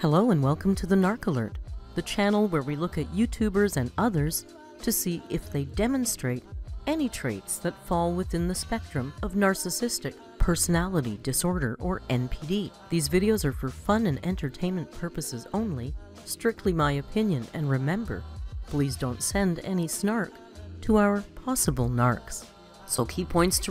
Hello and welcome to the Narc Alert, the channel where we look at YouTubers and others to see if they demonstrate any traits that fall within the spectrum of narcissistic personality disorder or NPD. These videos are for fun and entertainment purposes only, strictly my opinion, and remember, please don't send any snark to our possible narcs. So key points to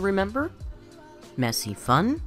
remember? Messy fun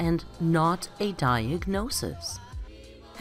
and not a diagnosis.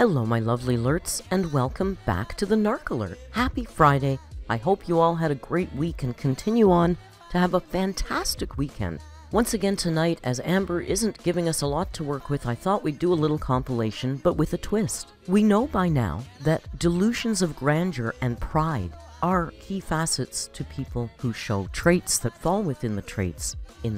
Hello, my lovely alerts, and welcome back to the Narc Alert. Happy Friday. I hope you all had a great week and continue on to have a fantastic weekend. Once again tonight, as Amber isn't giving us a lot to work with, I thought we'd do a little compilation, but with a twist. We know by now that delusions of grandeur and pride are key facets to people who show traits that fall within the traits in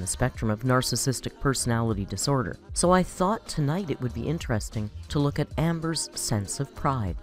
the spectrum of narcissistic personality disorder. So I thought tonight it would be interesting to look at Amber's sense of pride.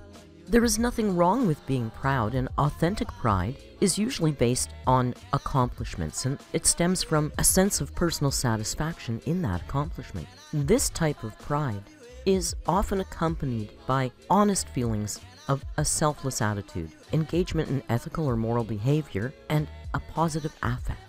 There is nothing wrong with being proud, and authentic pride is usually based on accomplishments, and it stems from a sense of personal satisfaction in that accomplishment. This type of pride is often accompanied by honest feelings of a selfless attitude, engagement in ethical or moral behavior, and a positive affect.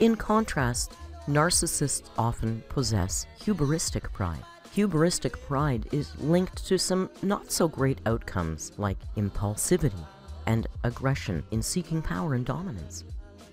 In contrast, narcissists often possess hubristic pride. Hubristic pride is linked to some not so great outcomes like impulsivity and aggression in seeking power and dominance.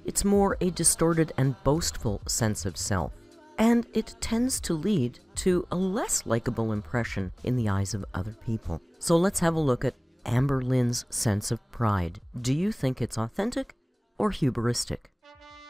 It's more a distorted and boastful sense of self, and it tends to lead to a less likable impression in the eyes of other people. So let's have a look at Amberlynn's sense of pride. Do you think it's authentic or hubristic?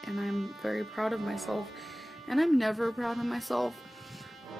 And I'm very proud of myself, and I'm never proud of myself.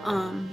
Um,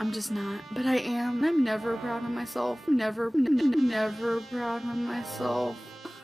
I'm just not. But I am. I'm never proud of myself. Never, never proud of myself.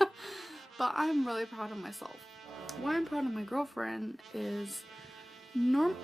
but I'm really proud of myself. Why I'm proud of my girlfriend is norm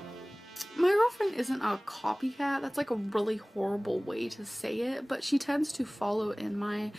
my girlfriend isn't a copycat. That's like a really horrible way to say it, but she tends to follow in my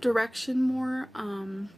direction more. Um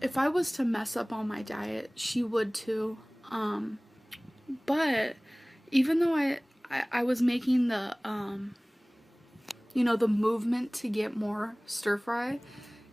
if I was to mess up on my diet, she would too. Um but even though I I, I was making the, um, you know, the movement to get more stir fry,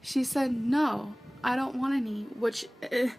she said, no, I don't want any, which eh,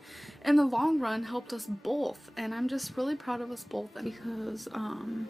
in the long run helped us both. And I'm just really proud of us both because, um,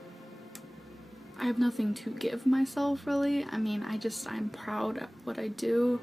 I have nothing to give myself really. I mean, I just, I'm proud of what I do.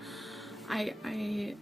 I, I,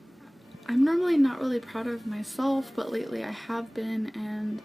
I'm normally not really proud of myself, but lately I have been and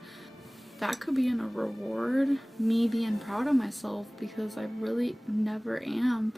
that could be in a reward, me being proud of myself because I really never am.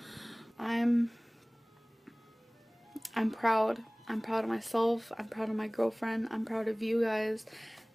I'm I'm proud. I'm proud of myself. I'm proud of my girlfriend. I'm proud of you guys.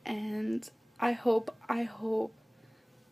And I hope, I hope,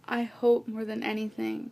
I hope more than anything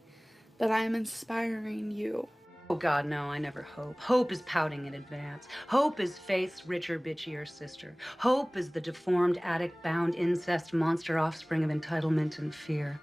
that I am inspiring you Oh God, no, I never hope. Hope is pouting in advance. Hope is Faith's richer, bitchier sister. Hope is the deformed, addict-bound, incest monster offspring of entitlement and fear.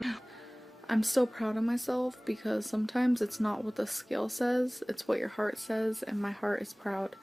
I'm so proud of myself because sometimes it's not what the scale says, it's what your heart says, and my heart is proud.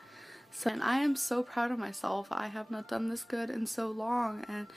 So, and I am so proud of myself. I have not done this good in so long, and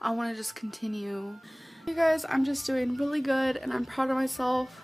I want to just continue. You guys, I'm just doing really good, and I'm proud of myself.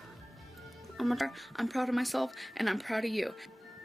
I'm, I'm proud of myself and I'm proud of you.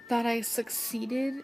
That I succeeded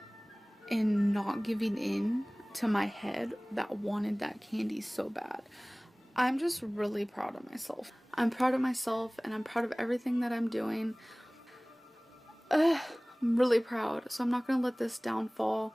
in not giving in to my head that wanted that candy so bad. I'm just really proud of myself. I'm proud of myself and I'm proud of everything that I'm doing. Ugh, I'm really proud. So I'm not going to let this downfall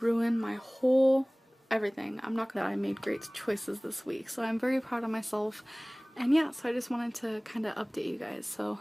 ruin my whole everything. I'm not gonna I made great choices this week. So I'm very proud of myself. And yeah, so I just wanted to kind of update you guys. So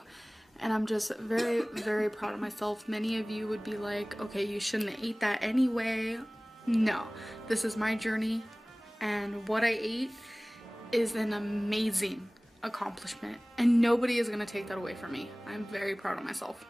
and I'm just very, very proud of myself. Many of you would be like, okay, you shouldn't eat that anyway. No, this is my journey, and what I ate is an amazing accomplishment, and nobody is gonna take that away from me. I'm very proud of myself.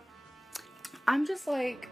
I'm just like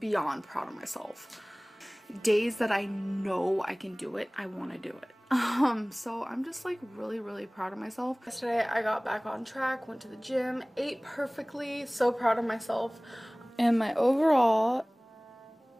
beyond proud of myself. Days that I know I can do it, I wanna do it. Um, so I'm just like really, really proud of myself. Yesterday I got back on track, went to the gym, ate perfectly, so proud of myself. And my overall,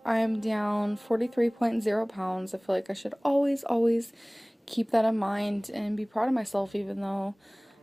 I am down 43.0 pounds. I feel like I should always, always keep that in mind and be proud of myself even though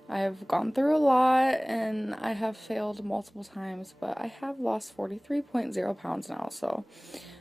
I have gone through a lot and I have failed multiple times, but I have lost 43.0 pounds now, so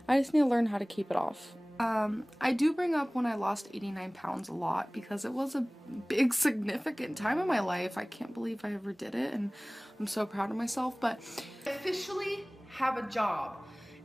I just need to learn how to keep it off. Um, I do bring up when I lost 89 pounds a lot because it was a big significant time in my life. I can't believe I ever did it and I'm so proud of myself, but officially have a job.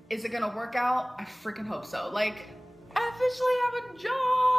Is it gonna work out? I freaking hope so. Like, I officially have a job.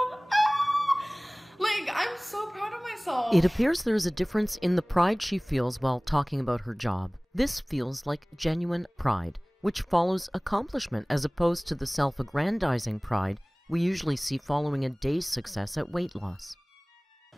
Like, I'm so proud of myself. It appears there's a difference in the pride she feels while talking about her job. This feels like genuine pride, which follows accomplishment as opposed to the self aggrandizing pride we usually see following a day's success at weight loss.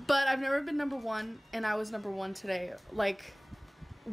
But I've never been number one, and I was number one today. Like,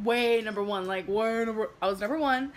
way number one. Like, way number. I was number one.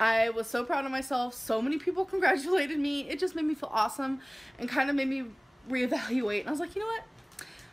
I was so proud of myself. So many people congratulated me. It just made me feel awesome and kind of made me reevaluate. And I was like, you know what?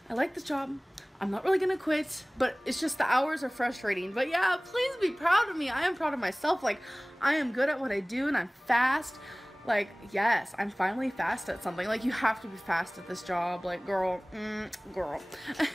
I like this job. I'm not really gonna quit, but it's just the hours are frustrating. But yeah, please be proud of me. I am proud of myself. Like, I am good at what I do and I'm fast. Like, yes, I'm finally fast at something. Like, you have to be fast at this job. Like, girl, mm, girl.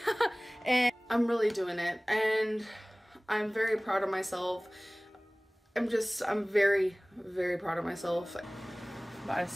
and I'm really doing it. And I'm very proud of myself. I'm just, I'm very, very proud of myself. Know,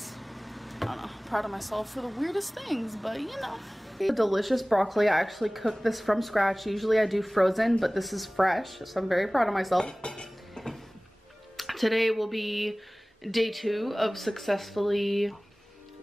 proud of myself for the weirdest things, but you know. Delicious broccoli, I actually cook this from scratch. Usually I do frozen, but this is fresh, so I'm very proud of myself. Today will be day two of successfully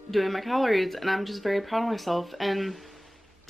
doing my calories, and I'm just very proud of myself. And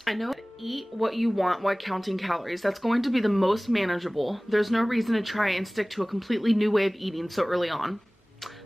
I know eat what you want while counting calories. That's going to be the most manageable. There's no reason to try and stick to a completely new way of eating so early on.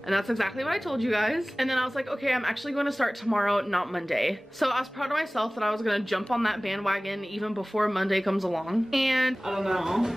And that's exactly what I told you guys. And then I was like, okay, I'm actually going to start tomorrow, not Monday. So I was proud of myself that I was going to jump on that bandwagon even before Monday comes along. And I don't know.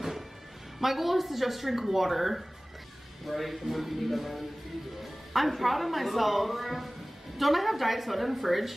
My goal is to just drink water. Right, I'm proud of myself. Don't I have diet soda in the fridge?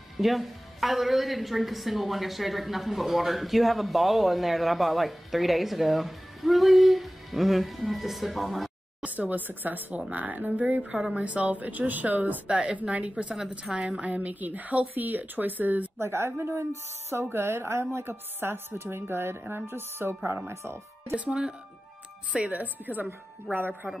Yeah. I literally didn't drink a single one yesterday. I drank nothing but water. Do you have a bottle in there that I bought like three days ago. Really? Mm-hmm. I have to sip on that. Still was successful in that and I'm very proud of myself. It just shows that if 90% of the time I am making healthy choices, like I've been doing so good. I am like obsessed with doing good and I'm just so proud of myself. I just want to say this because I'm rather proud of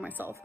myself.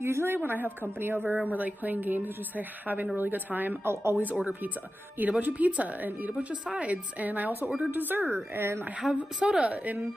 Usually when I have company over and we're like playing games or just like having a really good time, I'll always order pizza. Eat a bunch of pizza and eat a bunch of sides. And I also order dessert and I have soda and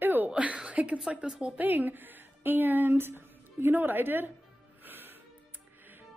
ew, like it's like this whole thing. And you know what I did?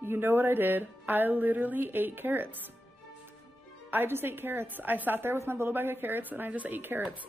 You know what I did? I literally ate carrots. I just ate carrots. I sat there with my little bag of carrots and I just ate carrots.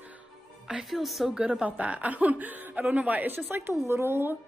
I feel so good about that. I don't I don't know why. It's just like the little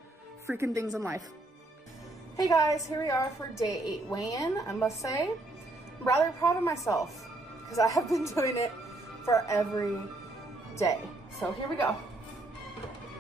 freaking things in life. Hey guys, here we are for day eight weigh-in. I must say, I'm rather proud of myself because I have been doing it for every day. So here we go.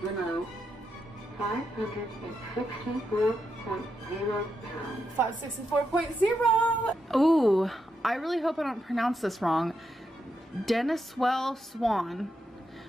Renault, 564.0 pounds. 564.0. Ooh, I really hope I don't pronounce this wrong. Deniswell Swan.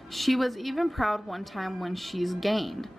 She was even proud one time when she's gained.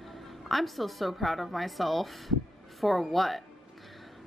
I'm still so proud of myself. For what?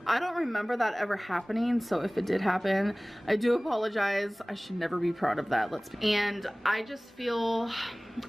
I don't remember that ever happening, so if it did happen, I do apologize. I should never be proud of that. Let's be. And I just feel,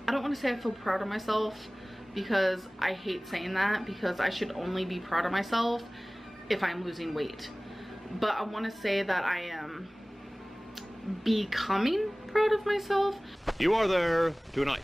I don't want to say I feel proud of myself because I hate saying that because I should only be proud of myself if I'm losing weight. But I want to say that I am becoming proud of myself. You are there tonight.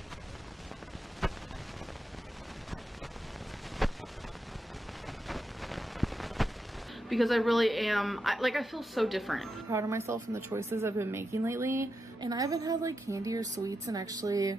because I really am, I, like I feel so different. Proud of myself and the choices I've been making lately. And I haven't had like candy or sweets and actually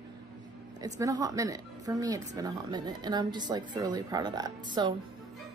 it's been a hot minute. For me, it's been a hot minute and I'm just like thoroughly proud of that. So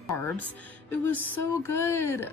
carbs, it was so good.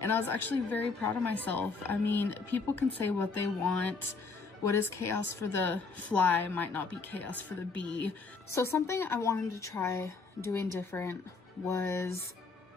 And I was actually very proud of myself. I mean, people can say what they want. What is chaos for the fly might not be chaos for the bee. So something I wanted to try doing different was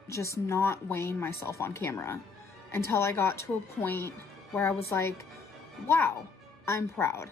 just not weighing myself on camera until I got to a point where I was like, wow, I'm proud.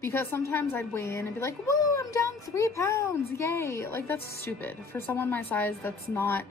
Because sometimes I'd weigh in and be like, whoa, I'm down three pounds, yay. Like that's stupid. For someone my size, that's not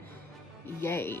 yay.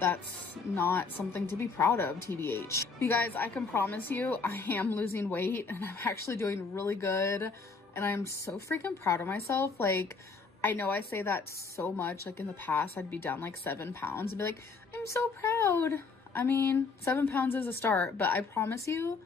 that's not something to be proud of, TBH. You guys, I can promise you, I am losing weight and I'm actually doing really good. And I'm so freaking proud of myself. Like, I know I say that so much. Like, in the past, I'd be down like seven pounds and be like, I'm so proud. I mean, seven pounds is a start, but I promise you,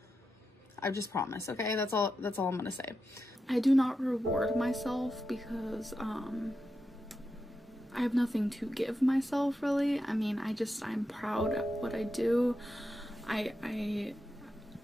I just promise, okay? That's all, that's all I'm gonna say. I do not reward myself because, um, I have nothing to give myself really. I mean, I just I'm proud of what I do. I I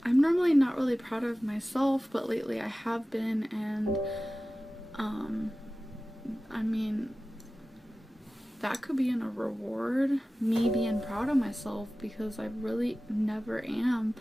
I'm normally not really proud of myself, but lately I have been and um I mean that could be in a reward, me being proud of myself because I really never am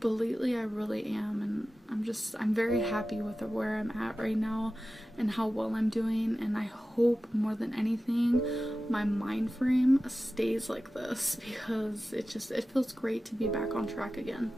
but lately I really am and I'm just I'm very happy with where I'm at right now and how well I'm doing and I hope more than anything my mind frame stays like this because it just it feels great to be back on track again.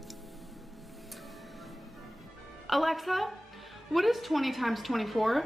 Alexa, what is 20 times 24?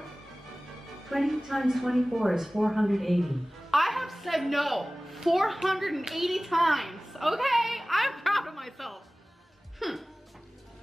20 times 24 is 480. I have said no 480 times. Okay, I'm proud of myself.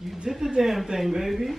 You did the damn thing, baby.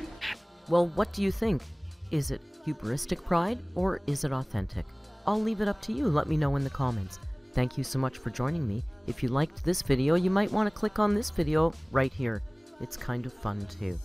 Well, what do you think? Is it hubristic pride or is it authentic? I'll leave it up to you. Let me know in the comments. Thank you so much for joining me. If you liked this video, you might want to click on this video right here. It's kind of fun too.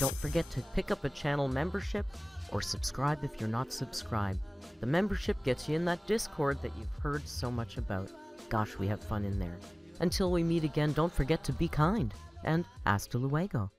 Don't forget to pick up a channel membership or subscribe if you're not subscribed. The membership gets you in that Discord that you've heard so much about. Gosh, we have fun in there. Until we meet again, don't forget to be kind and hasta luego.